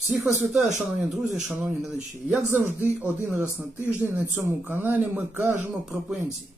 Всіх вас вітаю, шановні друзі, шановні глядачі. Як завжди, один раз на тиждень на цьому каналі ми кажемо про пенсії.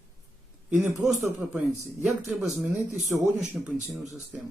І не просто про пенсії, як треба змінити сьогоднішню пенсійну систему,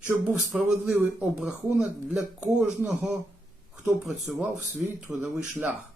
щоб був справедливий обрахунок для кожного, хто працював свій трудовий шлях,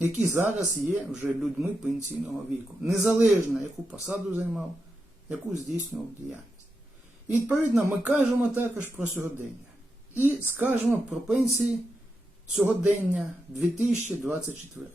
які зараз є вже людьми пенсійного віку, незалежно яку посаду займав, яку здійснював діяльність. І відповідно ми кажемо також про сьогодення. І скажемо про пенсії сьогодення 2024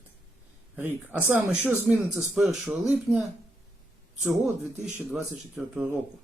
рік. А саме, що зміниться з 1 липня цього 2024 року.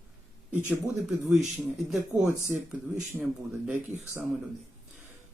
І чи буде підвищення, і для кого це підвищення буде, для яких саме людей.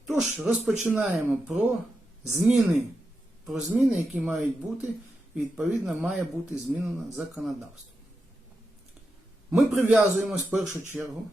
Тож, розпочинаємо про зміни, про зміни, які мають бути, і відповідно має бути змінено законодавство. Ми прив'язуємось в першу чергу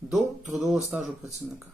до трудового стажу працівника.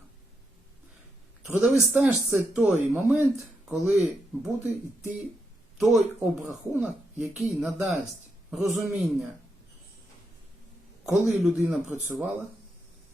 Трудовий стаж це той момент, коли буде йти той обрахунок, який надасть розуміння, коли людина працювала,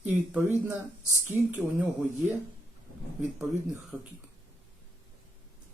і відповідно, скільки у нього є відповідних років.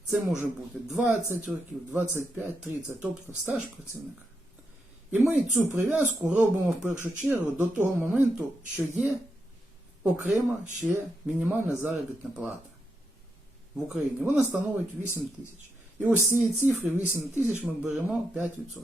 Це може бути 20 років, 25, 30, тобто стаж працівника. І ми цю прив'язку робимо в першу чергу до того моменту, що є окрема ще мінімальна заробітна плата в Україні. Вона становить 8 тисяч. І ось цієї цифри 8 тисяч ми беремо 5%.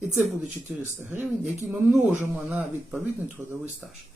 І це буде 400 гривень, які ми множимо на відповідний трудовий стаж.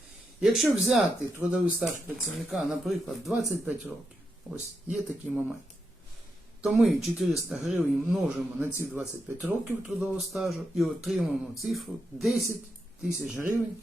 Якщо взяти трудовий стаж працівника, наприклад, 25 років, ось є такий момент то ми 400 гривень множимо на ці 25 років трудового стажу і отримаємо цифру 10 тисяч гривень.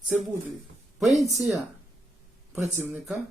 Це буде пенсія працівника,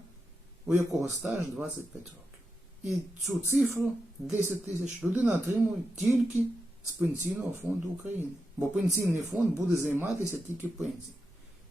у якого стаж 25 років. І цю цифру 10 тисяч людина отримує тільки з Пенсійного фонду України. Бо пенсійний фонд буде займатися тільки пенсією.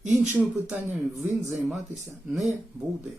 Іншими питаннями він займатися не буде.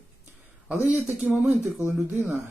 Але є такі моменти, коли людина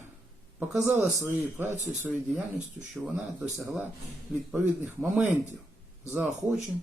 показала своєю працею, своєю діяльністю, що вона досягла відповідних моментів заохочень,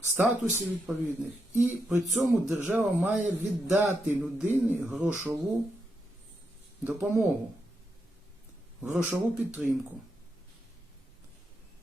статусів відповідних, і при цьому держава має віддати людині грошову допомогу, грошову підтримку,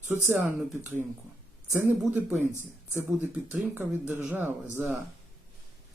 соціальну підтримку. Це не буде пенсія, це буде підтримка від держави за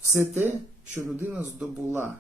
все те, що людина здобула.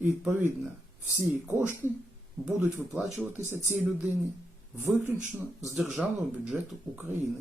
І відповідно всі кошти будуть виплачуватися цій людині виключно з державного бюджету України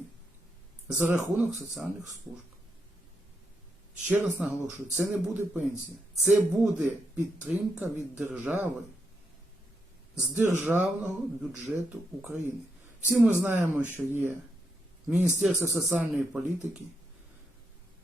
за рахунок соціальних служб. Ще раз наголошую, це не буде пенсія, це буде підтримка від держави з державного бюджету України. Всі ми знаємо, що є Міністерство соціальної політики,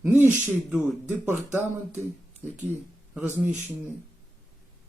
нижче йдуть департаменти, які розміщені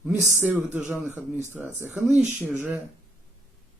місцевих державних адміністраціях, а нижче вже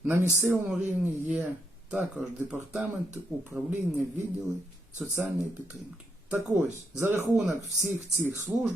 на місцевому рівні є також департаменти управління відділи соціальної підтримки. Так ось, за рахунок всіх цих служб,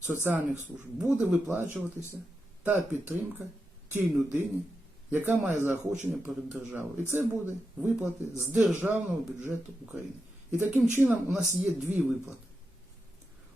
соціальних служб, буде виплачуватися та підтримка тій людині, яка має заохочення перед державою. І це буде виплати з державного бюджету України. І таким чином у нас є дві виплати.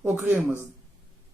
Окремо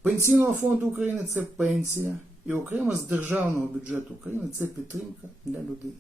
Пенсійного фонду України це пенсія, і окремо з Державного бюджету України це підтримка для людей.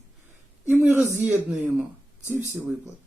І ми роз'єднуємо ці всі виплати.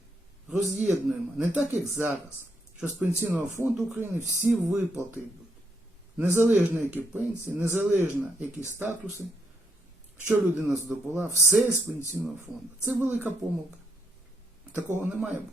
Роз'єднуємо не так, як зараз, що з Пенсійного фонду України всі виплати йдуть. Незалежно які пенсії, незалежно які статуси, що людина здобула, все з пенсійного фонду. Це велика помилка. Такого не має бути.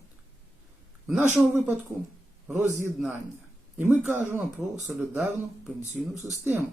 В нашому випадку роз'єднання. І ми кажемо про солідарну пенсійну систему.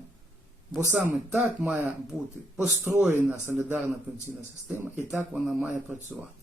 Бо саме так має бути построєна солідарна пенсійна система, і так вона має працювати.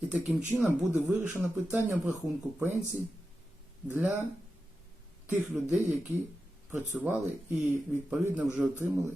І таким чином буде вирішено питання обрахунку пенсій для тих людей, які працювали і відповідно вже отримали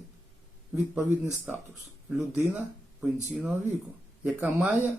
відповідний статус людина пенсійного віку, яка має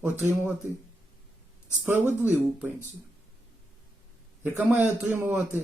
отримувати справедливу пенсію яка має отримувати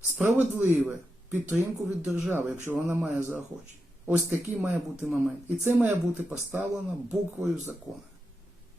справедливе підтримку від держави, якщо вона має заохочення. Ось такий має бути момент. І це має бути поставлено буквою закону.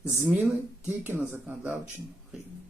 Зміни тільки на законодавчому рівні.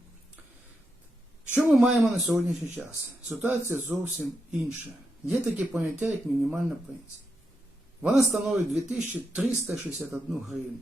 Що ми маємо на сьогоднішній час? Ситуація зовсім інша. Є таке поняття, як мінімальна пенсія. Вона становить 2361 гривню.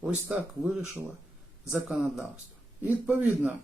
Ось так вирішило законодавство. І відповідно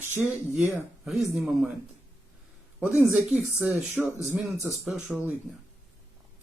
ще є різні моменти. Один з яких це що зміниться з 1 липня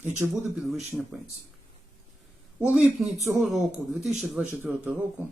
і чи буде підвищення пенсії. У липні цього року, 2024 року,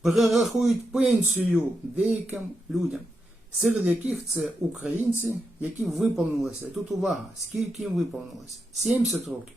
перерахують пенсію деяким людям, серед яких це українці, які виповнилося. І тут увага, скільки їм виповнилося? 70 років,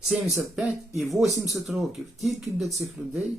75 і 80 років. Тільки для цих людей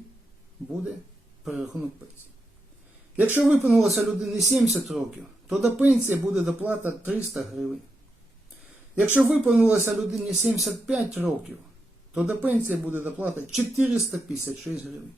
буде перерахунок пенсії. Якщо виповнилося людині 70 років, то до пенсії буде доплата 300 гривень. Якщо виповнилося людині 75 років, то до пенсії буде доплата 456 гривень.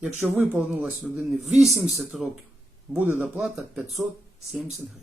Якщо виповнилось людині 80 років, буде доплата 570 гривень.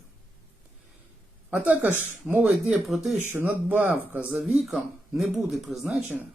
А також мова йде про те, що надбавка за віком не буде призначена,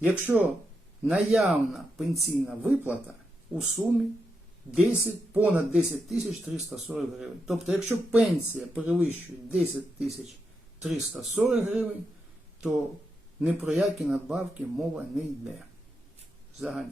якщо наявна пенсійна виплата у сумі 10, понад 10 тисяч 340 гривень. Тобто, якщо пенсія перевищує 10 тисяч 340 гривень, то ні про які надбавки мова не йде. Взагалі.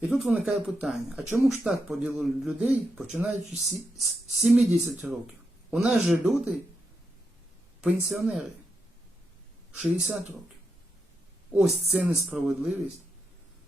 І тут виникає питання: а чому ж так поділили людей, починаючи з 70 років? У нас же люди пенсіонери 60 років. Ось це несправедливість,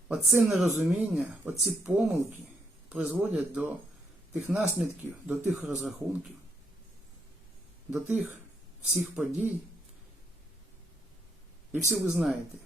оце нерозуміння, оці помилки призводять до тих наслідків, до тих розрахунків, до тих всіх подій. І всі ви знаєте,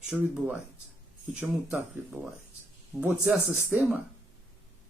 що відбувається і чому так відбувається. Бо ця система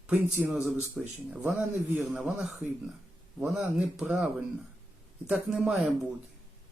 пенсійного забезпечення, вона невірна, вона хибна, вона неправильна. І так не має бути.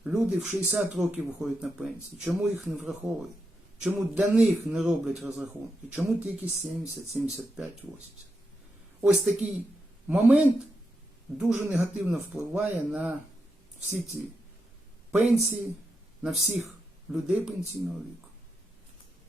Люди в 60 років виходять на пенсію. Чому їх не враховують? Чому для них не роблять розрахунки? Чому тільки 70, 75, 80? Ось такий момент дуже негативно впливає на всі ці пенсії, на всіх людей пенсійного віку.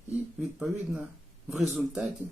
І, відповідно, в результаті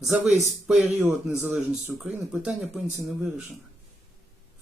за весь період незалежності України питання пенсії не вирішено.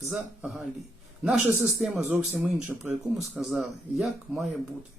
Взагалі. Наша система зовсім інша, про яку ми сказали, як має бути.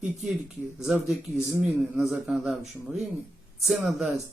І тільки завдяки зміни на законодавчому рівні це надасть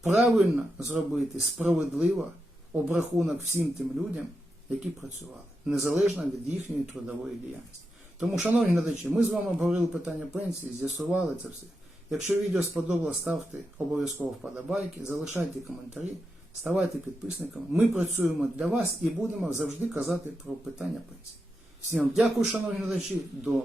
правильно зробити справедливо обрахунок всім тим людям, які працювали, незалежно від їхньої трудової діяльності. Тому, шановні глядачі, ми з вами обговорили питання пенсії, з'ясували це все. Якщо відео сподобалось, ставте обов'язково вподобайки, залишайте коментарі, ставайте підписниками. Ми працюємо для вас і будемо завжди казати про питання пенсії. Всім дякую, шановні глядачі, до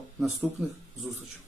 наступних зустрічей.